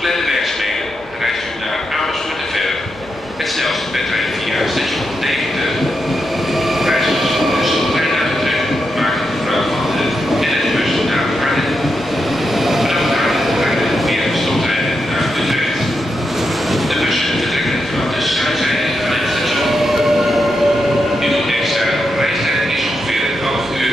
geplande werkzaamheden reist u naar Amersfoort en verder. Het snelste bedrijf.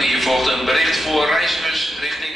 hier volgt een bericht voor reizigers richting.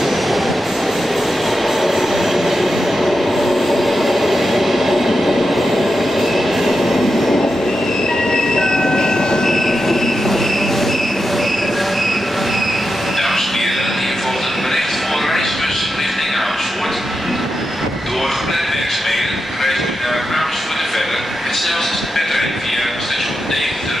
Door gepland reist u naar Amersfoort verder en zelfs de trein via station Deventer.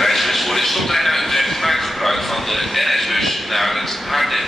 Reizigers voor de stoptrein naar Utrecht maken gebruik van de NS-bus naar het Harden.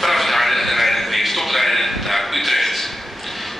Vanaf het Harden rijden weer stoptreinen naar Utrecht.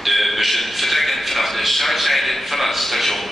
De bussen vertrekken vanaf de zuidzijde van het station.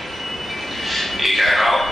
Ik herhaal.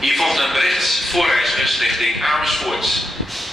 Hier volgt een bericht voor reizigers richting Amersfoort.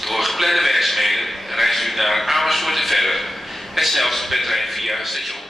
Door geplande werkzaamheden reist u naar Amersfoort en verder. Het snelste per trein via station